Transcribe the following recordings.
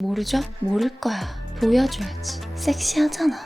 모르죠? 모를 거야. 보여줘야지. 섹시하잖아.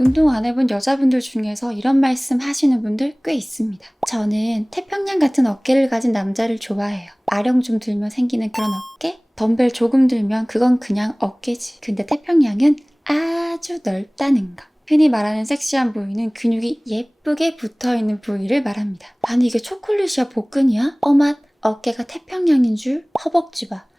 운동 안 해본 여자분들 중에서 이런 말씀 하시는 분들 꽤 있습니다. 저는 태평양 같은 어깨를 가진 남자를 좋아해요. 아령 좀 들면 생기는 그런 어깨? 덤벨 조금 들면 그건 그냥 어깨지. 근데 태평양은 아주 넓다는 거. 흔히 말하는 섹시한 부위는 근육이 예쁘게 붙어 있는 부위를 말합니다. 아니 이게 초콜릿이야 복근이야? 어맛 어깨가 태평양인 줄 허벅지 봐.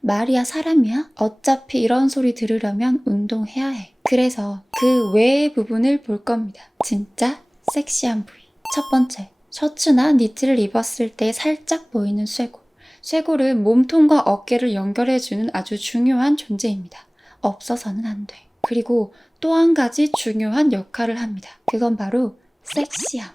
말이야 사람이야? 어차피 이런 소리 들으려면 운동해야 해. 그래서 그 외의 부분을 볼 겁니다. 진짜 섹시한 부위. 첫 번째, 셔츠나 니트를 입었을 때 살짝 보이는 쇄골. 쇄골은 몸통과 어깨를 연결해주는 아주 중요한 존재입니다. 없어서는 안 돼. 그리고 또 한 가지 중요한 역할을 합니다. 그건 바로 섹시함.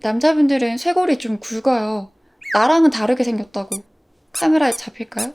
남자분들은 쇄골이 좀 굵어요. 나랑은 다르게 생겼다고. 카메라에 잡힐까요?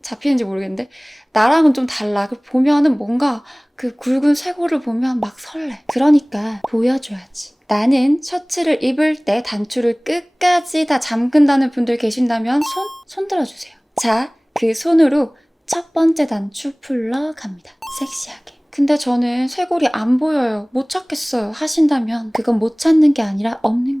잡히는지 모르겠는데 나랑은 좀 달라. 그 보면은 뭔가 그 굵은 쇄골을 보면 막 설레. 그러니까 보여줘야지. 나는 셔츠를 입을 때 단추를 끝까지 다 잠근다는 분들 계신다면 손, 손 들어주세요. 자, 그 손으로 첫 번째 단추 풀러 갑니다. 섹시하게. 근데 저는 쇄골이 안 보여요. 못 찾겠어요. 하신다면 그건 못 찾는 게 아니라 없는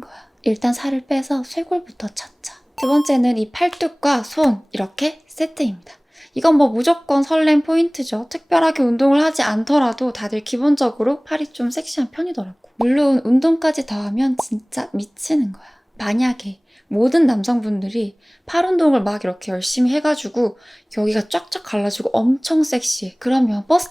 거야. 일단 살을 빼서 쇄골부터 찾자. 두 번째는 이 팔뚝과 손 이렇게 세트입니다. 이건 뭐 무조건 설렘 포인트죠. 특별하게 운동을 하지 않더라도 다들 기본적으로 팔이 좀 섹시한 편이더라고. 물론 운동까지 더하면 진짜 미치는 거야. 만약에 모든 남성분들이 팔 운동을 막 이렇게 열심히 해가지고 여기가 쫙쫙 갈라지고 엄청 섹시해. 그러면 버스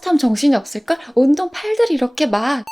타면 정신이 없을걸? 운동 팔들이 이렇게 막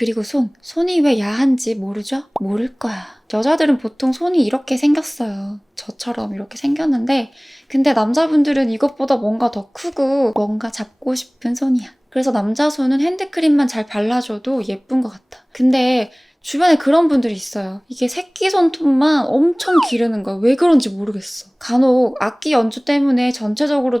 그리고 손. 손이 왜 야한지 모르죠? 모를 거야. 여자들은 보통 손이 이렇게 생겼어요. 저처럼 이렇게 생겼는데, 근데 남자분들은 이것보다 뭔가 더 크고, 뭔가 잡고 싶은 손이야. 그래서 남자 손은 핸드크림만 잘 발라줘도 예쁜 것 같아. 근데 주변에 그런 분들이 있어요. 이게 새끼 손톱만 엄청 기르는 거야. 왜 그런지 모르겠어. 간혹 악기 연주 때문에 전체적으로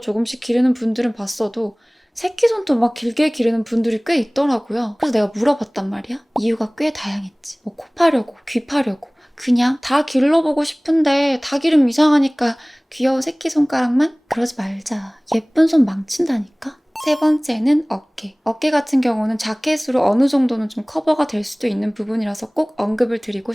조금씩 기르는 분들은 봤어도 새끼손톱 막 길게 기르는 분들이 꽤 있더라고요. 그래서 내가 물어봤단 말이야. 이유가 꽤 다양했지. 뭐 코 파려고, 귀 파려고. 그냥 다 길러보고 싶은데 다 기르면 이상하니까 귀여운 새끼손가락만? 그러지 말자. 예쁜 손 망친다니까? 세 번째는 어깨. 어깨 같은 경우는 자켓으로 어느 정도는 좀 커버가 될 수도 있는 부분이라서 꼭 언급을 드리고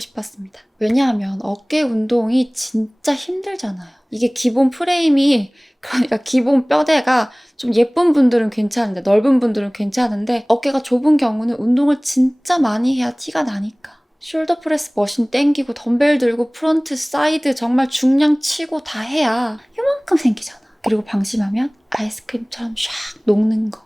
싶었습니다. 왜냐하면 어깨 운동이 진짜 힘들잖아요. 이게 기본 프레임이 그러니까 기본 뼈대가 좀 예쁜 분들은 괜찮은데 넓은 분들은 괜찮은데 어깨가 좁은 경우는 운동을 진짜 많이 해야 티가 나니까. 숄더 프레스 머신 땡기고 덤벨 들고 프런트 사이드 정말 중량 치고 다 해야 이만큼 생기잖아. 그리고 방심하면 아이스크림처럼 샥 녹는 거.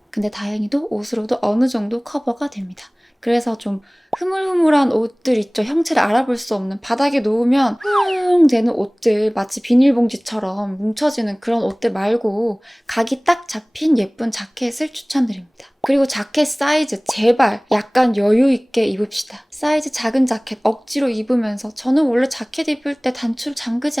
근데 다행히도 옷으로도 어느 정도 커버가 됩니다. 그래서 좀 흐물흐물한 옷들 있죠. 형체를 알아볼 수 없는 바닥에 놓으면 흐릉 되는 옷들 마치 비닐봉지처럼 뭉쳐지는 그런 옷들 말고 각이 딱 잡힌 예쁜 자켓을 추천드립니다. 그리고 자켓 사이즈 제발 약간 여유 있게 입읍시다. 사이즈 작은 자켓 억지로 입으면서 저는 원래 자켓 입을 때 단추를 잠그지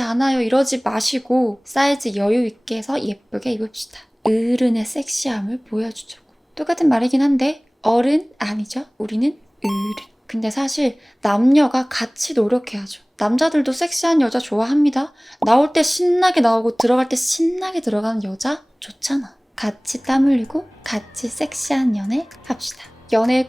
않아요 이러지 마시고 사이즈 여유 있게 해서 예쁘게 입읍시다. 어른의 섹시함을 보여주죠. 똑같은 말이긴 한데 어른 아니죠. 우리는 어른. 근데 사실 남녀가 같이 노력해야죠. 남자들도 섹시한 여자 좋아합니다. 나올 때 신나게 나오고 들어갈 때 신나게 들어가는 여자 좋잖아. 같이 땀 흘리고 같이 섹시한 연애 합시다. 연애의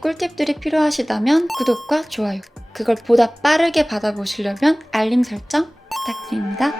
꿀팁들이 필요하시다면 구독과 좋아요. 그걸 보다 빠르게 받아보시려면 알림 설정 부탁드립니다.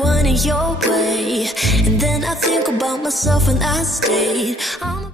want it your way. And then I think about myself and I stayed. I'm